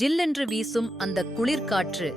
ஜில்லென்று வீசும் அந்த குளிர்காற்று.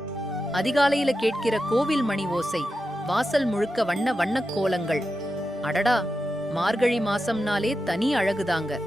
அதிகாலையில கேட்கிற கோவில் மணி ஓசை வாசல் முழுக்க வண்ண வண்ணக் கோலங்கள். அடடா மார்கழி மாசம்னாலே தனி அழகுதாங்க.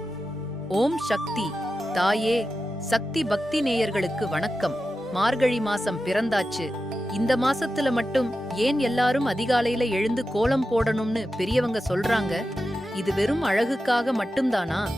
ஓம் சக்தி தாயே சக்தி பக்தி நேயர்களுக்கு வணக்கம். மார்கழி மாசம் பிறந்தாச்சு. இந்த மாசத்துல மட்டும் ஏன் எல்லாரும் அதிகாலையில எழுந்து கோலம் போடணும்னு பெரியவங்க சொல்றாங்க? இது வெறும் அழகுக்காக மட்டும்தானா?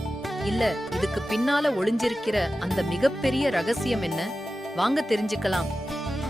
இல்ல இதுக்கு பின்னால ஒளிஞ்சிருக்கிற அந்த மிகப்பெரிய ரகசியம் என்ன? வாங்க தெரிஞ்சுக்கலாம்.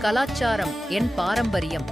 கலாச்சாரம் என் பாரம்பரியம்.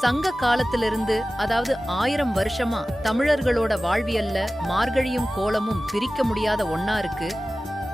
சங்க காலத்திலிருந்து அதாவது ஆயிரம் வருஷமா தமிழர்களோட வாழ்வியல்ல மார்கழியும் கோலமும் பிரிக்க முடியாத ஒன்னா இருக்கு.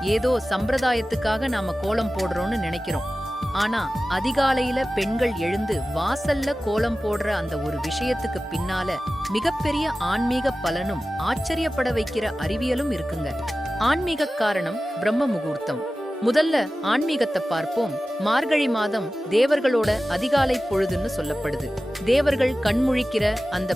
ஏதோ சம்பிரதாயத்துக்காக நாம கோலம் போடுறோம்னு நினைக்கிறோம். ஆனா அதிகாலையில பெண்கள் எழுந்து வாசல்ல கோலம் போடுற அந்த ஒரு விஷயத்துக்கு பின்னால மிகப்பெரிய ஆன்மீக பலனும் ஆச்சரியப்பட வைக்கிற அறிவியலும் இருக்குங்க. ஆன்மீக காரணம் பிரம்ம முகூர்த்தம். முதல்ல ஆன்மீகத்தை பார்ப்போம். மார்கழி மாதம் தேவர்களோட அதிகாலை பொழுதுன்னு சொல்லப்படுது. தேவர்கள் கண்முழிக்கிற அந்த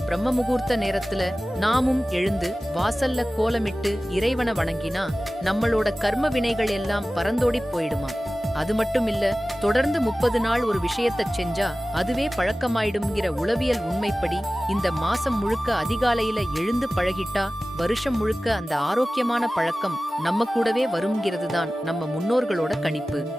பிரம்ம முகூர்த்த நேரத்துல நாமும் எழுந்து வாசல்ல கோலமிட்டு இறைவனை வணங்கினா நம்மளோட கர்ம வினைகள் எல்லாம் பறந்தோடி போயிடுமா அது மட்டும் இல்ல தொடர்ந்து முப்பது நாள் ஒரு விஷயத்த செஞ்சா அதுவே பழக்கமாயிடும்ங்கிற உளவியல் உண்மைப்படி இந்த மாசம் முழுக்க அதிகாலையில எழுந்து பழகிட்டா வருஷம் முழுக்க அந்த ஆரோக்கியமான பழக்கம் நம்ம கூடவே வருங்கிறது தான் நம்ம முன்னோர்களோட கணிப்பு.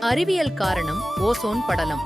அறிவியல் காரணம் ஓசோன் படலம்.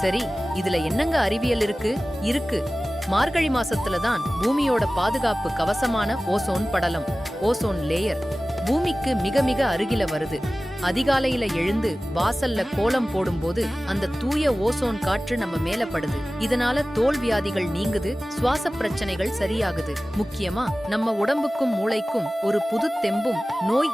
சரி இதுல என்னங்க அறிவியல் இருக்கு? இருக்கு. மார்கழி மாசத்துல தான் பூமியோட பாதுகாப்பு கவசமான ஓசோன் படலம் ஓசோன் லேயர். பூமிக்கு மிக மிக அருகில வருது. அதிகாலையில எழுந்து வாசல்ல கோலம் போடும்போது அந்த தூய ஓசோன் காற்று நம்ம மேல படுது. இதனால தோல் வியாதிகள் நீங்குது சுவாச பிரச்சனைகள் சரியாகுது. முக்கியமா நம்ம உடம்புக்கும் மூளைக்கும் ஒரு புது தெம்பும் நோய்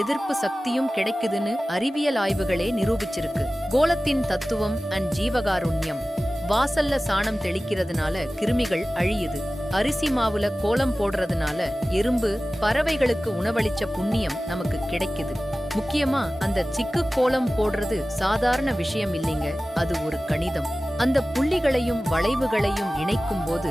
எதிர்ப்பு சக்தியும் கிடைக்குதுன்னு அறிவியல் ஆய்வுகளே நிரூபிச்சிருக்கு. கோலத்தின் தத்துவம் அண்ட் ஜீவகாருண்யம். வாசல்ல சாணம் தெளிக்கிறதுனால கிருமிகள் அழியுது. அரிசி மாவுல கோலம் போடுறதுனால எறும்பு பறவைகளுக்கு உணவளிச்ச புண்ணியம் நமக்கு கிடைக்குது. முக்கியமா அந்த சிக்கு கோலம் போடுறது சாதாரண விஷயம் இல்லைங்க அது ஒரு கணிதம். அந்த புள்ளிகளையும் வளைவுகளையும் இணைக்கும் போது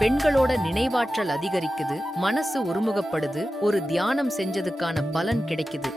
பெண்களோட நினைவாற்றல் அதிகரிக்குது மனசு ஒருமுகப்படுது ஒரு தியானம் செஞ்சதுக்கான பலன் கிடைக்குது.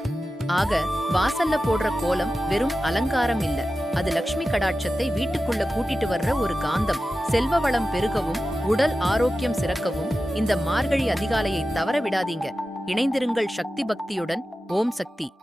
ஆக வாசல்ல போடுற கோலம் வெறும் அலங்காரம் இல்ல அது லக்ஷ்மி கடாட்சத்தை வீட்டுக்குள்ள கூட்டிட்டு வர்ற ஒரு காந்தம். செல்வ வளம் பெருகவும் உடல் ஆரோக்கியம் சிறக்கவும் இந்த மார்கழி அதிகாலையை தவற விடாதீங்க. இணைந்திருங்கள் சக்தி பக்தியுடன் ஓம் சக்தி.